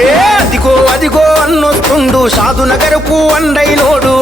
ఏ అదిగో అదిగో అన్నొస్తుండు సాధు నగరుకు అండైనోడు.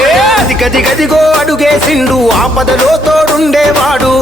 ఏ అదిగదిగదిగో అడుగేసిండు ఆపదలో తోడుండేవాడు.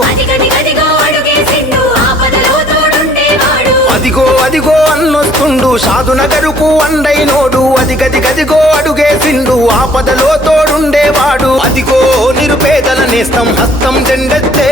అదిగో అదిగో అన్నొస్తుండు. సాధు నగరుకు అండైనోడు అదిగదిగదిగో అడుగేసిండు ఆపదలో తోడుండేవాడు. అదిగో నిరుపేదల నేస్తం హస్తం జెండెత్తే.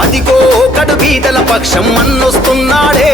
అదిగో కడు బీదల పక్షం అన్నొస్తున్నాడే.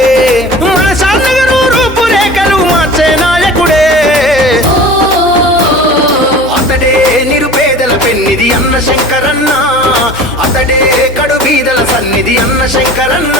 మన సాధనగరు రూపురేఖలు మార్చే నాయకుడే. అతడే నిరుపేదల పెన్నిది అన్న శంకరన్న. అతడే కడు బీదల సన్నిధి అన్న శంకరన్న.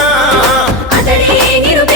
అతడే నిరు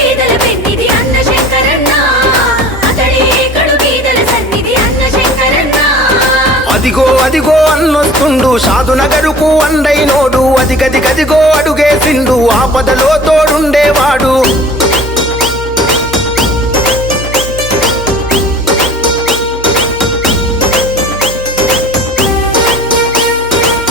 అదిగో అన్నొస్తుండు. సాధు నగరుకు అండైనోడు. అదిగదిగదిగో అడుగేసిండు. ఆపదలో తోడుండేవాడు.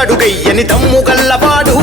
వెనుకడుగయ్యని దమ్ము గల్లవాడు.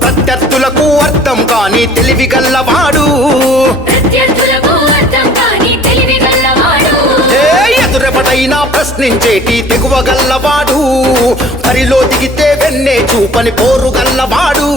ప్రత్యర్థులకు అర్థం కాని తెలివి గల్లవాడు. ఎదురెపటైనా ప్రశ్నించేటి తెగువ గల్లవాడు. పరిలో దిగితే వెన్నే చూపని పోరు గల్లవాడు.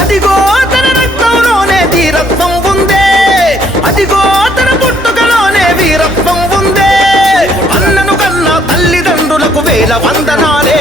అదిగో తన రక్తంలోనే ఉందే. అదిగో తన పుట్టుకలోనే వీరత్వం వేల వందనాలే.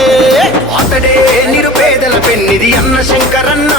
అతడే నిరుపేదల పెన్నిది అన్న శంకరన్న.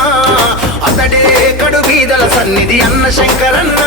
అతడే కడు బీదల సన్నిధి అన్న శంకరన్న.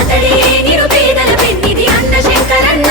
అతడే నిరుపేదల పెన్నిది అన్న శంకరన్న.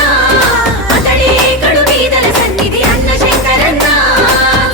అతడే కడు బీదల సన్నిధి అన్న శంకరన్న.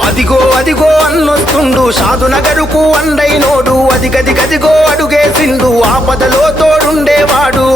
అదిగో అదిగో అన్నొస్తుండు సాధు నగరుకు అండైనోడు అదిగదిగదిగో అడుగేసిండు ఆపదలో తోడుండేవాడు.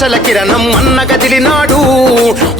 ఆశల కిరణం అన్న గదిలినాడు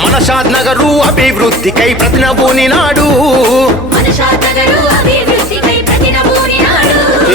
మన షాద్ నగరు అభివృద్ధికై ప్రతినబూనినాడు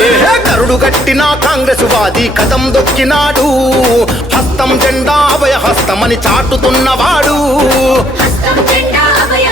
ఏ గరుడు కట్టిన కాంగ్రెస్ వాది కథం దొక్కినాడు. హస్తం జెండా అభయ హస్తమని చాటుతున్నవాడు. హస్తం జెండా అభయ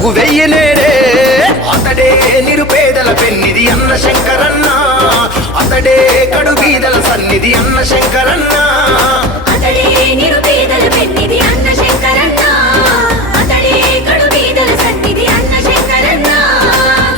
అడుగు వెయ్యనేడే అతడే నిరుపేదల పెన్నిది అన్న శంకరన్న. అతడే కడు బీదల సన్నిధి అన్న శంకరన్న. అతడే నిరుపేదల పెన్నిది అన్న శంకరన్న. అతడే కడు బీదల సన్నిధి అన్న శంకరన్న.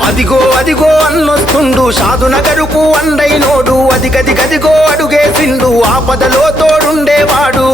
అదిగో అదిగో అన్నొస్తుండు సాధు నగరుకు అండైనోడు అది గది గదిగో అడుగేసిండు ఆపదలో తోడుండేవాడు.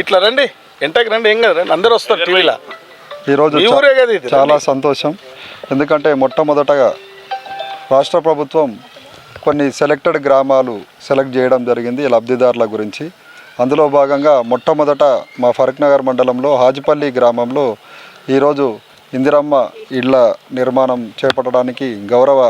ఇట్లా రండి ఎంటకి రండి ఏం కదా రండి అందరు వస్తారు టీవీలో. ఈరోజు ఊరే కదా ఇది, చాలా. సంతోషం. ఎందుకంటే మొట్టమొదటగా రాష్ట్ర ప్రభుత్వం కొన్ని సెలెక్టెడ్ గ్రామాలు సెలెక్ట్ చేయడం జరిగింది లబ్ధిదారుల గురించి. అందులో భాగంగా మొట్టమొదట మా ఫరక్ నగర్ మండలంలో హాజిపల్లి గ్రామంలో ఈరోజు ఇందిరమ్మ ఇళ్ళ నిర్మాణం చేపట్టడానికి గౌరవ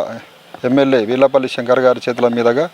ఎమ్మెల్యే వీళ్ళపల్లి శంకర్ గారి చేతుల మీదుగా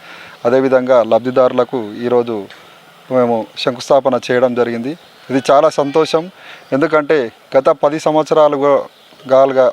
అదేవిధంగా లబ్ధిదారులకు ఈరోజు మేము శంకుస్థాపన చేయడం జరిగింది. ఇది చాలా సంతోషం. ఎందుకంటే గత పది సంవత్సరాలుగా గాలుగా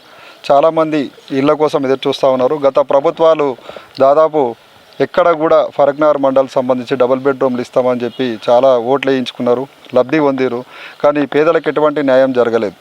చాలామంది ఇళ్ళ కోసం ఎదురు చూస్తూ ఉన్నారు. గత ప్రభుత్వాలు దాదాపు ఎక్కడ కూడా ఫరక్నార్ మండల్ సంబంధించి డబుల్ బెడ్రూమ్లు ఇస్తామని చెప్పి చాలా ఓట్లు వేయించుకున్నారు. లబ్ధి పొందిరు. కానీ పేదలకు ఎటువంటి న్యాయం జరగలేదు.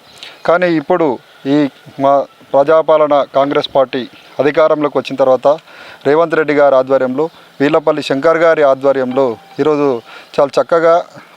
కానీ ఇప్పుడు ఈ మా ప్రజాపాలన కాంగ్రెస్ పార్టీ అధికారంలోకి వచ్చిన తర్వాత రేవంత్ రెడ్డి గారి ఆధ్వర్యంలో వీళ్ళపల్లి శంకర్ గారి ఆధ్వర్యంలో ఈరోజు చాలా చక్కగా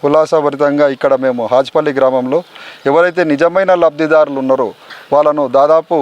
ఉల్లాసభరితంగా ఇక్కడ మేము హాజ్పల్లి గ్రామంలో ఎవరైతే నిజమైన లబ్ధిదారులు ఉన్నారో వాళ్ళను దాదాపు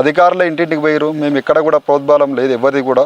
అధికారులు ఇంటింటికి పోయారు మేము ఎక్కడ కూడా ప్రోద్బలం లేదు ఎవరిది కూడా.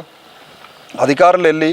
అధికారులు వెళ్ళి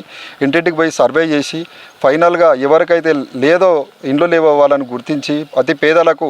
ఇంటింటికి పోయి సర్వే చేసి ఫైనల్గా ఎవరికైతే లేదో ఇండ్లు లేవో వాళ్ళని గుర్తించి అతి పేదలకు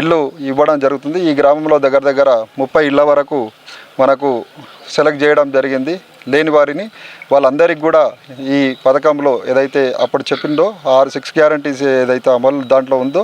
ఇల్లు ఇవ్వడం జరుగుతుంది. ఈ గ్రామంలో దగ్గర దగ్గర ముప్పై ఇళ్ళ వరకు మనకు సెలెక్ట్ చేయడం జరిగింది. లేని వారిని వాళ్ళందరికీ కూడా ఈ పథకంలో ఏదైతే అప్పుడు చెప్పిందో ఆరు సిక్స్ గ్యారంటీస్ ఏదైతే అమలు దాంట్లో ఉందో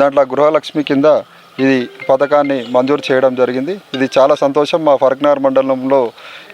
దాంట్లో గృహలక్ష్మి కింద ఇది పథకాన్ని మంజూరు చేయడం జరిగింది. ఇది చాలా సంతోషం. మా ఫరక్నార్ మండలంలో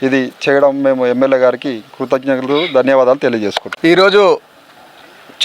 ఇది చేయడం మేము ఎమ్మెల్యే గారికి కృతజ్ఞతలు ధన్యవాదాలు తెలియజేసుకుంటాం ఈరోజు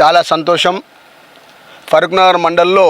చాలా సంతోషం. ఫరూక్నగర్ మండల్లో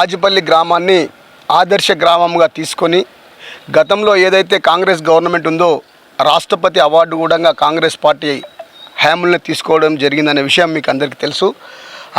ఆజిపల్లి గ్రామాన్ని ఆదర్శ గ్రామంగా తీసుకొని గతంలో ఏదైతే కాంగ్రెస్ గవర్నమెంట్ ఉందో రాష్ట్రపతి అవార్డు కూడా కాంగ్రెస్ పార్టీ హ్యాముల్ని తీసుకోవడం జరిగిందనే విషయం మీకు అందరికీ తెలుసు.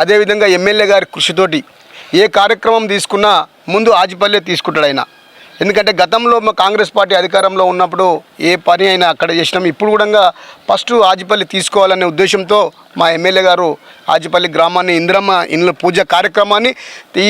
అదేవిధంగా ఎమ్మెల్యే గారి కృషితోటి ఏ కార్యక్రమం తీసుకున్నా ముందు ఆజిపల్లె తీసుకుంటాడు ఆయన. ఎందుకంటే గతంలో మా కాంగ్రెస్ పార్టీ అధికారంలో ఉన్నప్పుడు ఏ పని అయినా అక్కడ చేసినాం. ఇప్పుడు కూడా ఫస్ట్ ఆజిపల్లి తీసుకోవాలనే ఉద్దేశంతో మా ఎమ్మెల్యే గారు ఆజిపల్లి గ్రామాన్ని ఇందిరమ్మ ఇండ్ల పూజ కార్యక్రమాన్ని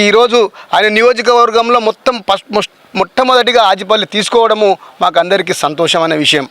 ఈరోజు ఆయన నియోజకవర్గంలో మొత్తం ఫస్ట్ మోస్ట్ మొట్టమొదటిగా ఆజిపల్లి తీసుకోవడము మాకు అందరికీ సంతోషమైన విషయం.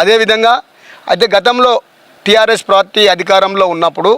అదేవిధంగా అయితే గతంలో టీఆర్ఎస్ పార్టీ అధికారంలో ఉన్నప్పుడు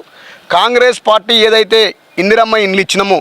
కాంగ్రెస్ పార్టీ ఏదైతే ఇందిరమ్మ ఇండ్లు ఇచ్చినామో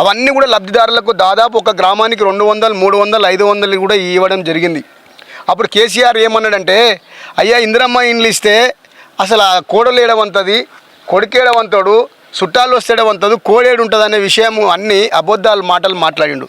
అవన్నీ కూడా లబ్ధిదారులకు దాదాపు ఒక గ్రామానికి రెండు వందలు మూడు వందలు ఐదు వందలు కూడా ఇవ్వడం జరిగింది. అప్పుడు కేసీఆర్ ఏమన్నాడంటే అయ్యా ఇందిరమ్మ ఇండ్లు ఇస్తే అసలు ఆ కోడలు ఏడవంతది కొడుకేడవంతాడు చుట్టాలు వస్తేడవంతదు కోడేడు ఉంటుంది అనే విషయం అన్ని అబద్ధాలు మాటలు మాట్లాడిండు.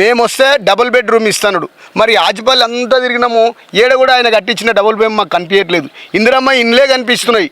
మేము వస్తే డబుల్ బెడ్రూమ్ ఇస్తానుడు. మరి ఆజిపల్లి అంతా తిరిగినాము ఏడ కూడా ఆయన కట్టించిన డబుల్ బెడ్ మాకు కనిపించట్లేదు ఇందిరమ్మ ఇండ్లే కనిపిస్తున్నాయి.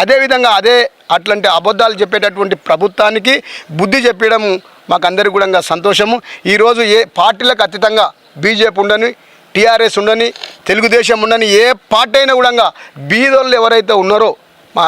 అదేవిధంగా అదే అట్లాంటి అబద్ధాలు చెప్పేటటువంటి ప్రభుత్వానికి బుద్ధి చెప్పడము మాకు కూడా సంతోషము. ఈరోజు ఏ పార్టీలకు అతీతంగా బీజేపీ ఉండని టీఆర్ఎస్ ఉండని తెలుగుదేశం ఉండని ఏ పార్టీ అయినా కూడా బీదోళ్ళు ఎవరైతే ఉన్నారో మా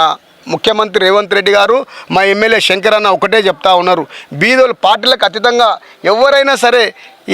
ముఖ్యమంత్రి రేవంత్ రెడ్డి గారు మా ఎమ్మెల్యే శంకర్ అన్న ఒకటే చెప్తా ఉన్నారు. బీదోలు పార్టీలకు అతీతంగా ఎవరైనా సరే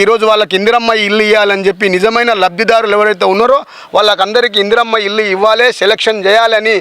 ఈరోజు వాళ్ళకి ఇందిరమ్మ ఇల్లు ఇవ్వాలని చెప్పి నిజమైన లబ్ధిదారులు ఎవరైతే ఉన్నారో వాళ్ళకందరికీ ఇందిరమ్మ ఇల్లు ఇవ్వాలి సెలక్షన్ చేయాలని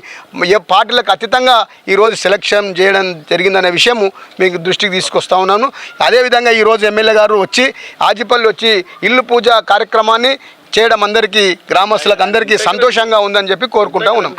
ఏ పార్టీలకు అతీతంగా ఈరోజు సెలక్షన్ చేయడం జరిగిందనే విషయము మీకు దృష్టికి తీసుకొస్తా ఉన్నాను. అదేవిధంగా ఈరోజు ఎమ్మెల్యే గారు వచ్చి ఆజిపల్లి వచ్చి ఇల్లు పూజ కార్యక్రమాన్ని చేయడం అందరికీ గ్రామస్తులకు అందరికీ సంతోషంగా ఉందని చెప్పి కోరుకుంటా ఉన్నాం.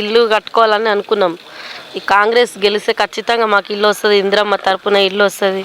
ఇల్లు కట్టుకోవాలని అనుకున్నాం. ఈ కాంగ్రెస్ గెలిస్తే ఖచ్చితంగా మాకు ఇల్లు వస్తుంది ఇంద్రమ్మ తరపున ఇల్లు వస్తుంది.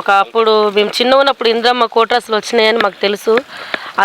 ఒకప్పుడు మేము చిన్న ఉన్నప్పుడు ఇంద్రమ్మ కోట్రస్లు వచ్చినాయని మాకు తెలుసు.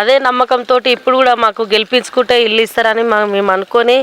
అదే నమ్మకంతో ఇప్పుడు కూడా మాకు గెలిపించుకుంటే ఇల్లు ఇస్తారని మేము అనుకొని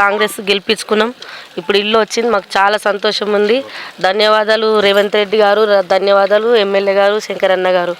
కాంగ్రెస్ గెలిపించుకున్నాం. ఇప్పుడు ఇల్లు వచ్చింది మాకు చాలా సంతోషం ఉంది. ధన్యవాదాలు రేవంత్ రెడ్డి గారు ధన్యవాదాలు ఎమ్మెల్యే గారు శంకరన్న గారు.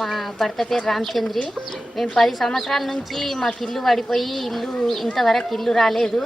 మా భర్త పేరు రామచంద్రి. మేము పది సంవత్సరాల నుంచి మాకు ఇల్లు పడిపోయి ఇల్లు ఇంతవరకు ఇల్లు రాలేదు.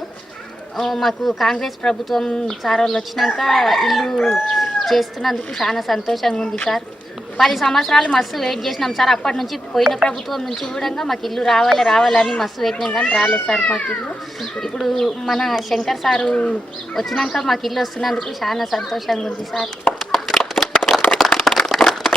మాకు కాంగ్రెస్ ప్రభుత్వం సార్ వాళ్ళు వచ్చినాక ఇల్లు చేస్తున్నందుకు చాలా సంతోషంగా ఉంది సార్. పది సంవత్సరాలు మస్తు వెయిట్ చేసినాం సార్. అప్పటి నుంచి పోయిన ప్రభుత్వం నుంచి కూడా మాకు ఇల్లు రావాలి రావాలని మస్తు పెట్టినాం కానీ రాలేదు సార్ మాకు ఇల్లు. ఇప్పుడు మన శంకర్ సారు వచ్చినాక మాకు ఇల్లు వస్తున్నందుకు చాలా సంతోషంగా ఉంది సార్.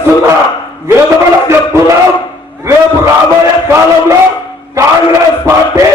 చేస్తున్నా విధవల చెప్తున్నాం రేపు రాబోయే కాలంలో కాంగ్రెస్ పార్టీ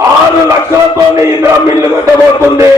ఆరు లక్షలతో ఇంద్రమ్మ మిల్లు కట్టబోతుంది.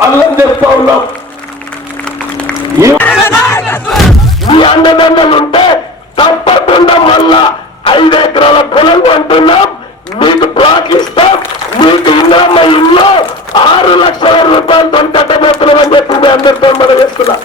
అల్లని చెప్తా ఉన్నాం. ఈ- అండదండలుంటే అండదండలు ఉంటే తప్పకుండా మళ్ళా ఐదు ఎకరాల పొలం అంటున్నాం మీకు ప్లాట్ ఇస్తాం. మీకు ఇంద్రమ్మ ఇల్లు ఆరు లక్షల రూపాయలతో కట్టబోతున్నామని చెప్పి అందరితో మనం చేస్తున్నాం.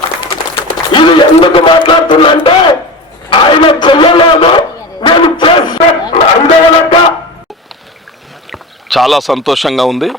ఇది ఎందుకు మాట్లాడుతుందంటే ఆయన చెయ్యలేదు నేను చేస్తే చాలా సంతోషంగా ఉంది.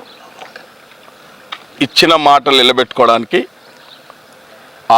ఇచ్చిన మాటలు నిలబెట్టుకోవడానికి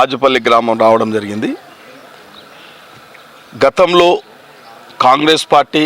ఆజుపల్లి గ్రామం రావడం జరిగింది. గతంలో కాంగ్రెస్ పార్టీ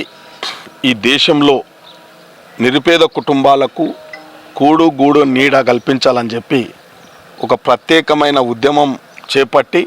ఈ దేశంలో నిరుపేద కుటుంబాలకు కూడు గూడు నీడ కల్పించాలని చెప్పి ఒక ప్రత్యేకమైన ఉద్యమం చేపట్టి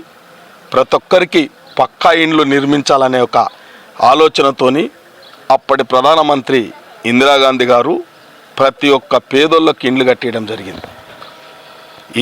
ప్రతి ఒక్కరికి పక్కా ఇండ్లు నిర్మించాలనే ఒక ఆలోచనతోని అప్పటి ప్రధానమంత్రి ఇందిరాగాంధీ గారు ప్రతి ఒక్క పేదోళ్ళకి ఇండ్లు కట్టేయడం జరిగింది.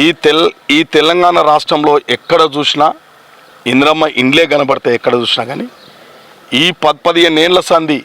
ఈ తెల్ ఈ తెలంగాణ రాష్ట్రంలో ఎక్కడ చూసినా ఇంద్రమ్మ ఇండ్లే కనబడతాయి ఎక్కడ చూసినా కానీ ఈ పద్ పదిహేను ఏళ్ళ సంధి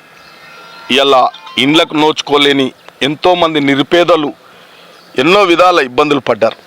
ఇలా ఇండ్లకు నోచుకోలేని ఎంతోమంది నిరుపేదలు ఎన్నో విధాల ఇబ్బందులు పడ్డారు.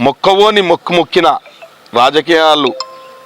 మొక్కవోని మొక్కు మొక్కిన రాజకీయాలు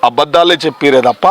అబద్ధాలే చెప్పిరే తప్ప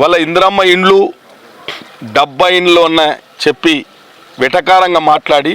వాళ్ళ ఇందిరమ్మ ఇండ్లు డబ్బా ఇండ్లు ఉన్న చెప్పి వెటకారంగా మాట్లాడి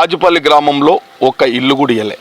ఆజుపల్లి గ్రామంలో ఒక ఇల్లు కూడా ఇయ్యలే.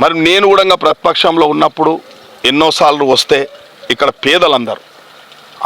మరి నేను కూడా ప్రతిపక్షంలో ఉన్నప్పుడు ఎన్నోసార్లు వస్తే ఇక్కడ పేదలందరూ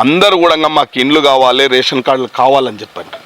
అందరూ కూడా మాకు ఇండ్లు కావాలి రేషన్ కార్డులు కావాలని చెప్పండి.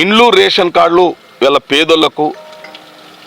ఇండ్లు రేషన్ కార్డులు వీళ్ళ పేదలకు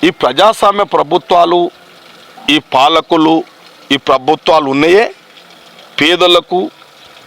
ఈ ప్రజాస్వామ్య ప్రభుత్వాలు ఈ పాలకులు ఈ ప్రభుత్వాలు ఉన్నాయే పేదలకు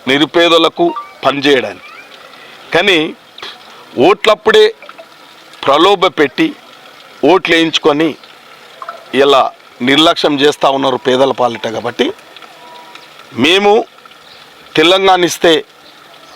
నిరుపేదలకు పనిచేయడానికి. కానీ ఓట్లప్పుడే ప్రలోభ పెట్టి ఓట్లు వేయించుకొని ఇలా నిర్లక్ష్యం చేస్తూ ఉన్నారు పేదల పాలిట కాబట్టి మేము తెలంగాణ ఇస్తే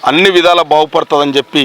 అన్ని విధాల బాగుపడుతుందని చెప్పి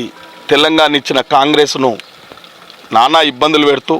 తెలంగాణ ఇచ్చిన కాంగ్రెస్ను నానా ఇబ్బందులు పెడుతూ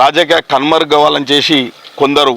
రాజకీయ కన్మరుగవ్వాలని చేసి కొందరు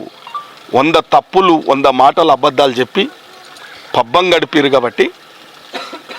వంద తప్పులు వంద మాటలు అబద్ధాలు చెప్పి పబ్బం గడిపారు కాబట్టి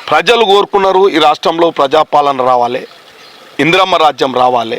ప్రజలు కోరుకున్నారు ఈ రాష్ట్రంలో ప్రజాపాలన రావాలి ఇందిరమ్మ రాజ్యం రావాలి.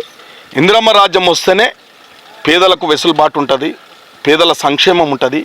ఇందిరమ్మ రాజ్యం వస్తేనే పేదలకు వెసులుబాటు ఉంటుంది పేదల సంక్షేమం ఉంటుంది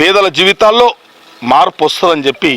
పేదల జీవితాల్లో మార్పు వస్తుందని చెప్పి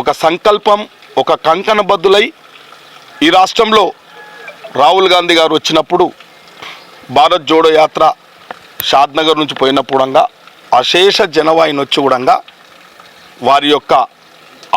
ఒక సంకల్పం ఒక కంకణబద్దులై ఈ రాష్ట్రంలో రాహుల్ గాంధీ గారు వచ్చినప్పుడు భారత్ జోడో యాత్ర షాద్నగర్ నుంచి పోయినప్పుడంగా అశేష జనవాయిని వచ్చి కూడంగా వారి యొక్క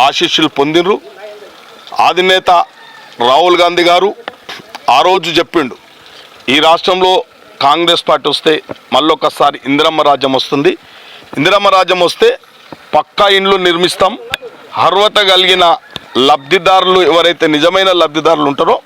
ఆశీస్సులు పొందినరు అధినేత రాహుల్ గాంధీ గారు ఆ రోజు చెప్పిండు ఈ రాష్ట్రంలో కాంగ్రెస్ పార్టీ వస్తే మళ్ళొకసారి ఇందిరమ్మ రాజ్యం వస్తుంది. ఇందిరమ్మ రాజ్యం వస్తే పక్కా ఇండ్లు నిర్మిస్తాం. అర్హత కలిగిన లబ్ధిదారులు ఎవరైతే నిజమైన లబ్ధిదారులు ఉంటారో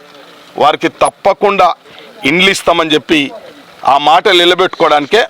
వారికి తప్పకుండా ఇండ్లు ఇస్తామని చెప్పి ఆ మాట నిలబెట్టుకోవడానికే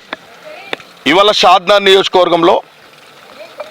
ఇవాళ షాద్నా నియోజకవర్గంలో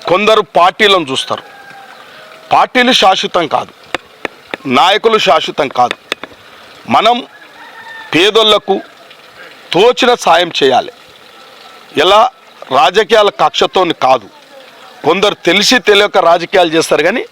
కొందరు పార్టీలను చూస్తారు. పార్టీలు శాశ్వతం కాదు. నాయకులు శాశ్వతం కాదు. మనం పేదోళ్ళకు తోచిన సాయం చేయాలి. ఎలా? రాజకీయాల కక్షతో కాదు. కొందరు తెలిసి తెలియక రాజకీయాలు చేస్తారు కానీ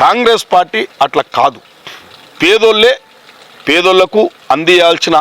కాంగ్రెస్ పార్టీ అట్లా కాదు. పేదోళ్ళే పేదోళ్ళకు అందియాల్సిన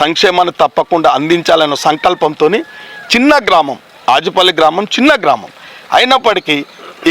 సంక్షేమాన్ని తప్పకుండా అందించాలన్న సంకల్పంతో చిన్న గ్రామం ఆజుపల్లి గ్రామం చిన్న గ్రామం. అయినప్పటికీ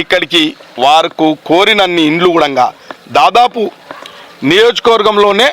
ఇక్కడికి వారికి కోరినన్ని ఇండ్లు కూడా దాదాపు నియోజకవర్గంలోనే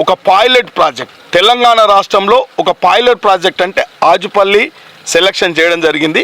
ఒక పైలట్ ప్రాజెక్ట్ తెలంగాణ రాష్ట్రంలో ఒక పైలట్ ప్రాజెక్ట్ అంటే ఆజుపల్లి సెలక్షన్ చేయడం జరిగింది.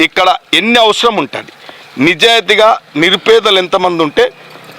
ఇక్కడ ఎన్ని అవసరం ఉంటుంది? నిజాయితీగా నిరుపేదలు ఎంతమంది ఉంటే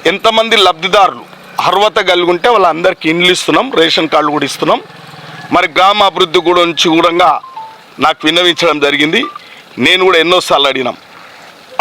ఎంతమంది లబ్ధిదారులు? అర్హత కలిగి ఉంటే వాళ్ళందరికీ ఇండ్లు ఇస్తున్నాం రేషన్ కార్డులు కూడా ఇస్తున్నాం. మరి గ్రామ అభివృద్ధి కూడా నుంచి కూడా నాకు విన్నవించడం జరిగింది. నేను కూడా ఎన్నోసార్లు అడిగినాం.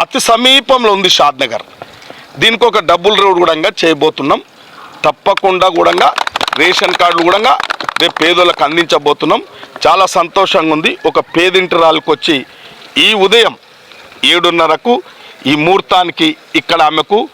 అతి సమీపంలో ఉంది షాద్నగర్ దీనికి ఒక డబుల్ రోడ్ కూడా చేయబోతున్నాం. తప్పకుండా కూడా రేషన్ కార్డులు కూడా రేపు పేదోళ్ళకు అందించబోతున్నాం. చాలా సంతోషంగా ఉంది. ఒక పేదింటి రాళ్ళకి వచ్చి ఈ ఉదయం ఏడున్నరకు ఈ ముహూర్తానికి ఇక్కడ ఆమెకు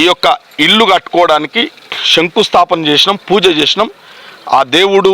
ఈ యొక్క ఇల్లు కట్టుకోవడానికి శంకుస్థాపన చేసినాం పూజ చేసినాం. ఆ దేవుడు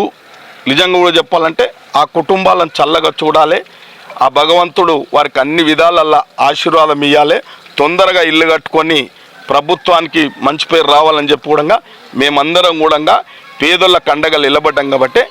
నిజంగా కూడా చెప్పాలంటే ఆ కుటుంబాలను చల్లగా చూడాలి. ఆ భగవంతుడు వారికి అన్ని విధాలల్లా ఆశీర్వాదం ఇవ్వాలి తొందరగా ఇల్లు కట్టుకొని ప్రభుత్వానికి మంచి పేరు రావాలని చెప్పి కూడా మేమందరం కూడా పేదోళ్ళ కండగా నిలబడ్డాం కాబట్టి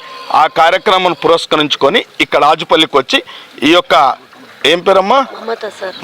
ఆ కార్యక్రమం పురస్కరించుకొని ఇక్కడ ఆజుపల్లికి వచ్చి ఈ యొక్క ఏం పేరమ్మా?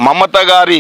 మమత గారి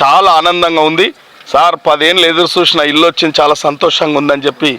చాలా ఆనందంగా ఉంది. సార్ పదేళ్ళు ఎదురు చూసిన ఇల్లు వచ్చింది చాలా సంతోషంగా ఉందని చెప్పి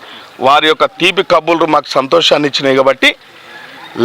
వారి యొక్క తీపి కబుర్లు మాకు సంతోషాన్ని ఇచ్చినాయి కాబట్టి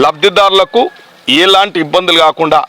లబ్ధిదారులకు ఎలాంటి ఇబ్బందులు కాకుండా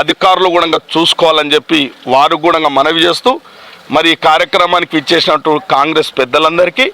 అధికారులు కూడా చూసుకోవాలని చెప్పి వారు కూడా మనవి చేస్తూ మరి ఈ కార్యక్రమానికి ఇచ్చేసినట్టు కాంగ్రెస్ పెద్దలందరికీ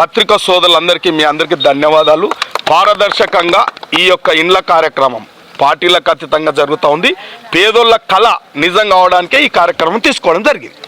పత్రికా సోదరులందరికీ మీ అందరికీ ధన్యవాదాలు. పారదర్శకంగా ఈ యొక్క ఇండ్ల కార్యక్రమం పార్టీలకు అతీతంగా జరుగుతూ ఉంది. పేదోళ్ళ కళ నిజం కావడానికే ఈ కార్యక్రమం తీసుకోవడం జరిగింది.